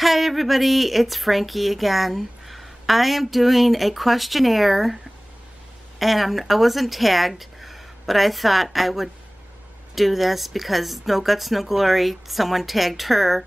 Hi everybody, it's Frankie again. I am doing a questionnaire and I'm, I wasn't tagged, but I thought I would do this because No Guts, No Glory, someone tagged her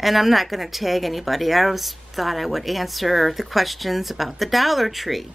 and I'm not going to tag anybody. I always thought I would answer the questions about the Dollar Tree.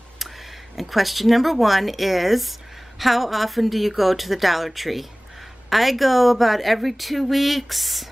And question number one is, how often do you go to the Dollar Tree? I go about every two weeks,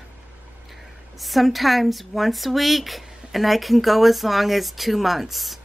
sometimes once a week, and I can go as long as two months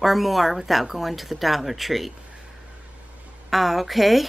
or more without going to the Dollar Tree. Uh, okay,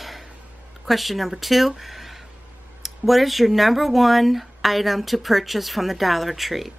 question number two. What is your number one item to purchase from the Dollar Tree?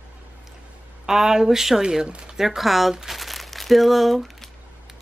I will show you. They're called Billo,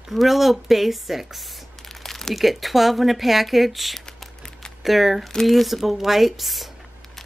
Brillo Basics. You get 12 in a package. They're reusable wipes.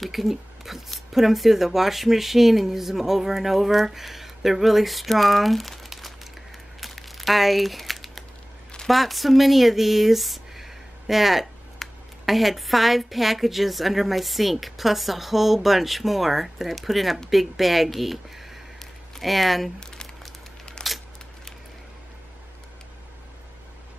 You can put them through the washing machine and use them over and over. They're really strong. I bought so many of these that I had five packages under my sink plus a whole bunch more that I put in a big baggie. And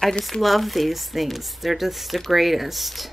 I just love these things. They're just the greatest.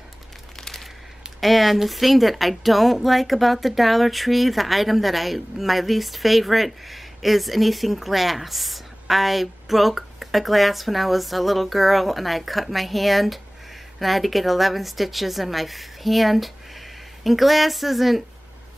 And the thing that I don't like about the Dollar Tree, the item that I, my least favorite, is anything glass. I broke a glass when I was a little girl and I cut my hand and I had to get 11 stitches in my hand. And glass isn't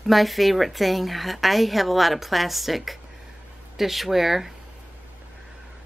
my favorite thing. I have a lot of plastic dishware.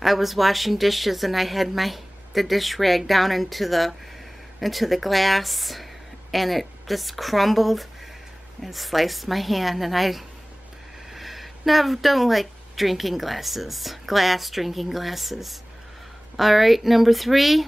I was washing dishes and I had my the dish rag down into the into the glass and it just crumbled and sliced my hand and I never don't like drinking glasses glass drinking glasses. Alright number three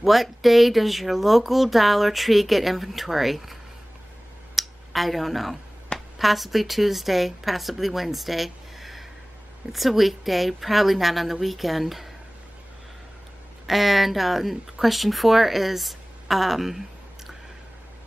what day does your local Dollar Tree get inventory? I don't know. Possibly Tuesday possibly Wednesday. It's a weekday probably not on the weekend. And uh, question four is, um,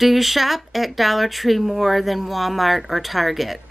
do you shop at Dollar Tree more than Walmart or Target?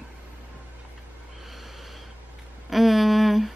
Mm,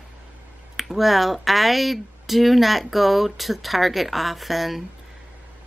well, I do not go to Target often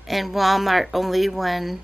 and Walmart only when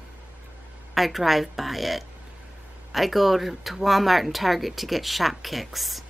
I drive by it. I go to, to Walmart and Target to get shop kicks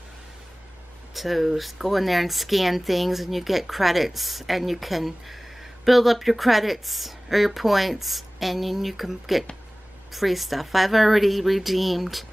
to go in there and scan things and you get credits and you can build up your credits or your points and then you can get free stuff. I've already redeemed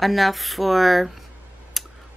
enough for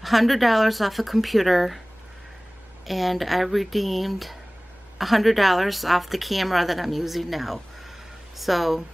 $100 off a computer and I redeemed $100 off the camera that I'm using now. So,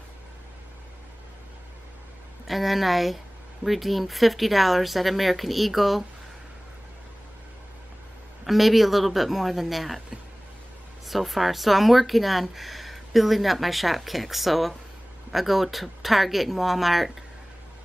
and then I redeemed $50 at American Eagle maybe a little bit more than that so far. So I'm working on building up my shop kicks. So I go to Target and Walmart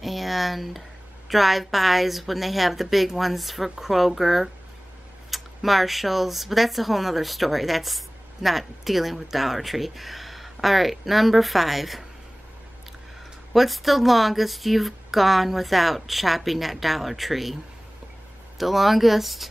and drive-bys when they have the big ones for Kroger, Marshalls. But that's a whole nother story. That's not dealing with Dollar Tree. Alright, number five. What's the longest you've gone without shopping at Dollar Tree? The longest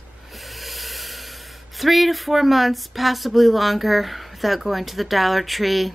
three to four months, possibly longer, without going to the Dollar Tree.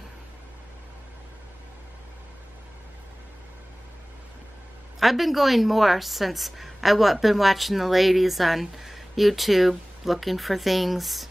I've been going more since I've been watching the ladies on YouTube looking for things.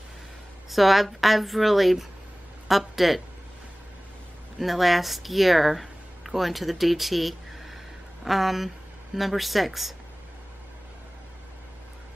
So I've, I've really upped it in the last year going to the DT. Um, number six.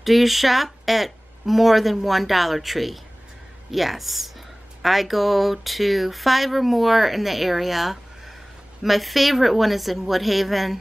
Do you shop at more than one Dollar Tree. Yes. I go to five or more in the area. My favorite one is in Woodhaven,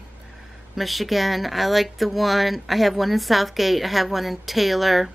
Michigan. I like the one, I have one in Southgate, I have one in Taylor.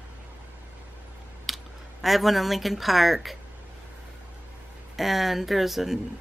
I have one in Lincoln Park. And there's an,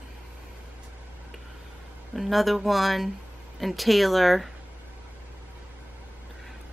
another one in Taylor.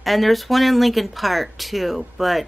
And there's one in Lincoln Park too, but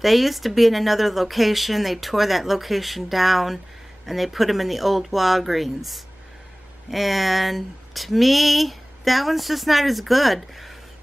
they used to be in another location. They tore that location down and they put them in the old Walgreens. And to me, that one's just not as good.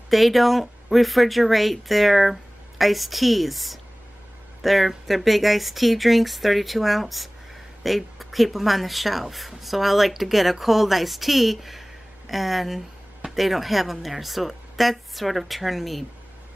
They don't refrigerate their iced teas. Their, their big iced tea drinks, 32 ounce. They keep them on the shelf. So I like to get a cold iced tea and they don't have them there. So that sort of turned me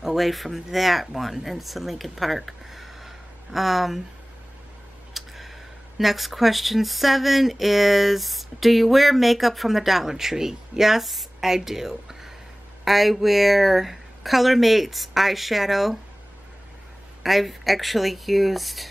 away from that one. And it's in Lincoln Park. Um, next question seven is Do you wear makeup from the Dollar Tree? Yes, I do. I wear Color Mates eyeshadow. I've actually used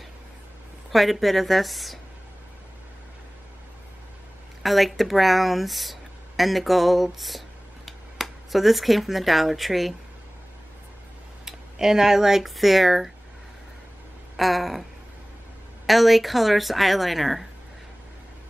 quite a bit of this. I like the browns and the golds. So this came from the Dollar Tree. And I like their uh, LA Colors eyeliner.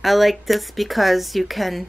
I like this because you can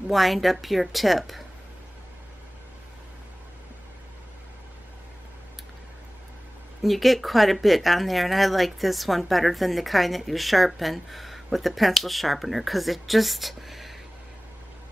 wind up your tip. And you get quite a bit on there and I like this one better than the kind that you sharpen with the pencil sharpener because it just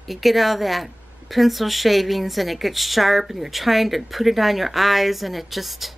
you get all that pencil shavings and it gets sharp and you're trying to put it on your eyes and it just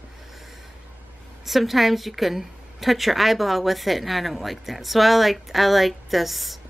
sometimes you can touch your eyeball with it and I don't like that. So I like I like this.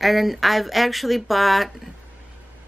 And I've actually bought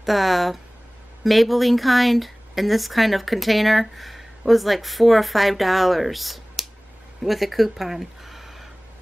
the Maybelline kind in this kind of container it was like four or five dollars with a coupon.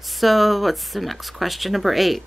So what's the next question? Number eight.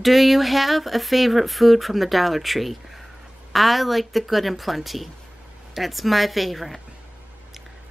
Do you have a favorite food from the Dollar Tree I like the Good and Plenty that's my favorite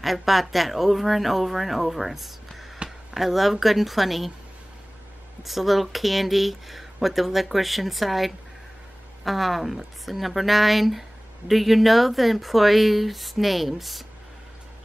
I've bought that over and over and over. I love Good and Plenty. It's a little candy with the licorice inside. Um, the number nine? Do you know the employees' names?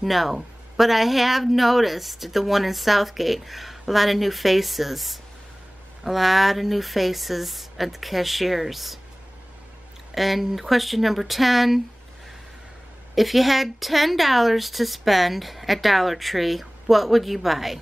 No. But I have noticed the one in Southgate. A lot of new faces. A lot of new faces at the cashiers. And question number 10 if you had $10 to spend at Dollar Tree, what would you buy?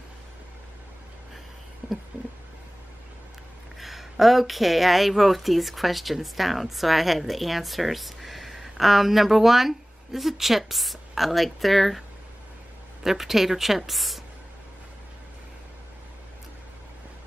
okay, I wrote these questions down so I have the answers. Um, number one is the chips. I like their their potato chips.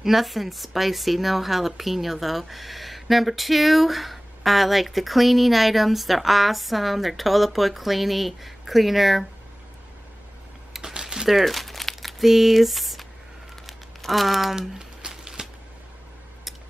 Nothing spicy, no jalapeno though. Number two, I like the cleaning items. They're awesome. They're toilet boy cleaning, cleaner. They're these um,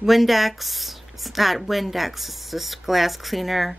Windex. It's not Windex. It's just glass cleaner.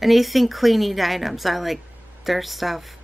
Anything cleaning items. I like their stuff.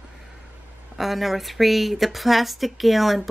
Uh, number three, the plastic gallon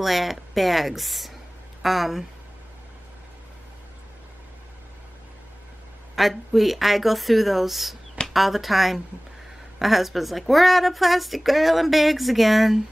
bags. Um, I we I go through those all the time. My husband's like, we're out of plastic gallon bags again.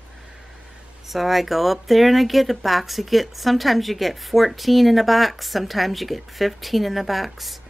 So I go up there and I get a box. You get sometimes you get 14 in a box, sometimes you get 15 in a box.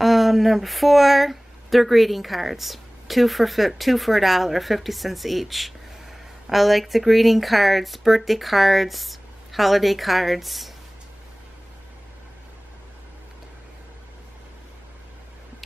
Um, number four, they're greeting cards. Two for two for a dollar, 50 cents each. I like the greeting cards, birthday cards, holiday cards.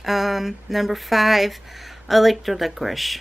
Um, number five, I like their licorice.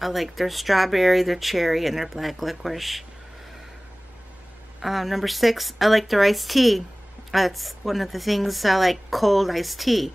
I like their strawberry, their cherry, and their black licorice. Um, number six, I like their iced tea. That's one of the things I like cold iced tea.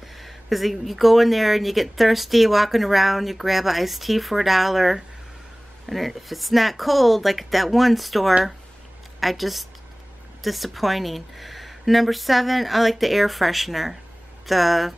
Because you, go in there and you get thirsty walking around, you grab an iced tea for a dollar. And if it's not cold, like at that one store, I just, disappointing. Number seven, I like the air freshener. The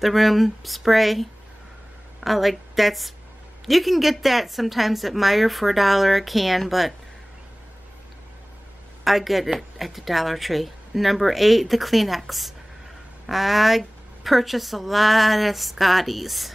the room spray. I like that's you can get that sometimes at Meijer for a dollar a can, but I get it at the Dollar Tree. Number eight, the Kleenex. I purchase a lot of Scotties.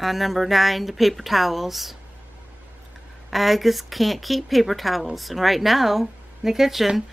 On uh, number nine, the paper towels. I just can't keep paper towels. And right now, in the kitchen,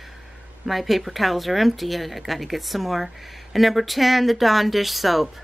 my paper towels are empty. I, I gotta get some more. And number 10, the Dawn dish soap.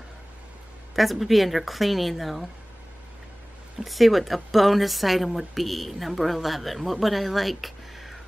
That would be under cleaning though. Let's see what a bonus item would be. Number 11. What would I like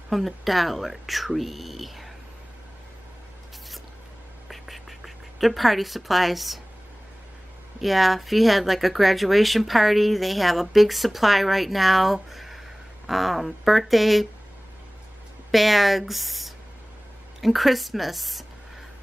from the Dollar Tree? they're party supplies. Yeah, if you had like a graduation party, they have a big supply right now. Um, birthday bags and Christmas.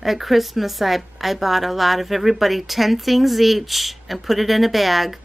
At Christmas, I, I bought a lot of everybody 10 things each and put it in a bag.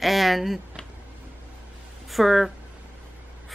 And for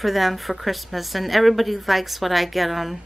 for them for Christmas. And everybody likes what I get them.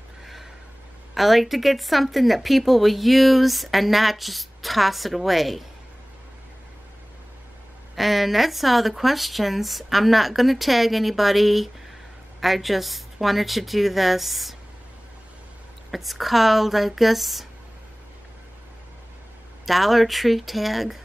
I like to get something that people will use and not just toss it away. And that's all the questions. I'm not going to tag anybody. I just wanted to do this. It's called, I guess, Dollar Tree tag.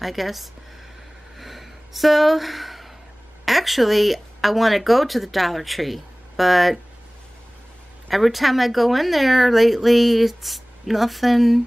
I guess. So, actually, I want to go to the Dollar Tree, but every time I go in there lately, it's nothing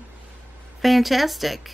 fantastic.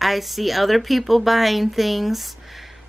I see other people buying things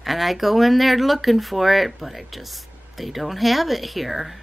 and I go in there looking for it, but I just, they don't have it here.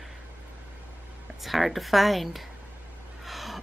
It's hard to find.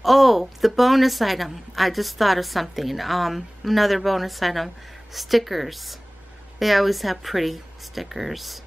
Oh, the bonus item. I just thought of something. Um, another bonus item. Stickers. They always have pretty stickers.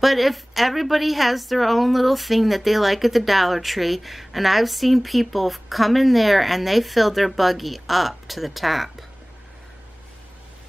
But if everybody has their own little thing that they like at the Dollar Tree, and I've seen people come in there and they fill their buggy up to the top.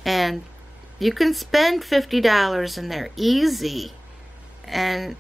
And you can spend $50 in there easy. And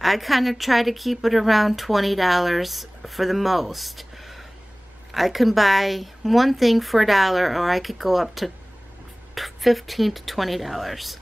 I kind of try to keep it around $20 for the most. I can buy one thing for a dollar or I could go up to 15 to $20.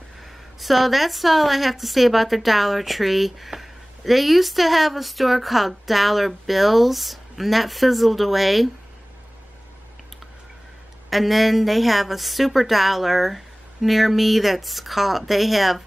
So that's all I have to say about the Dollar Tree. They used to have a store called Dollar Bills, and that fizzled away. And then they have a Super Dollar near me that's called, they have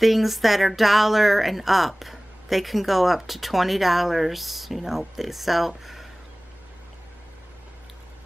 things that are dollar and up. They can go up to $20, you know, they sell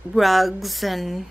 rugs and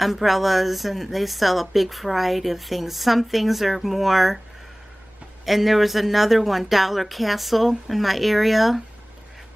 umbrellas and they sell a big variety of things. Some things are more and there was another one, Dollar Castle in my area.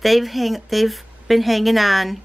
They've hang they've been hanging on,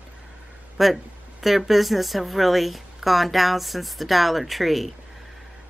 but their business have really gone down since the Dollar Tree.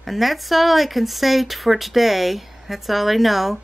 And that's all I can say for today. That's all I know.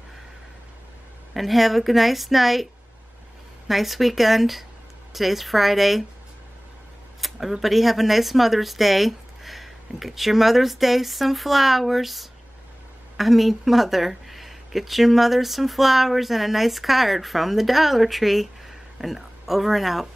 And have a nice night. Nice weekend. Today's Friday. Everybody have a nice Mother's Day. And get your Mother's Day some flowers. I mean, mother. Get your mother some flowers and a nice card from the Dollar Tree. And over and out.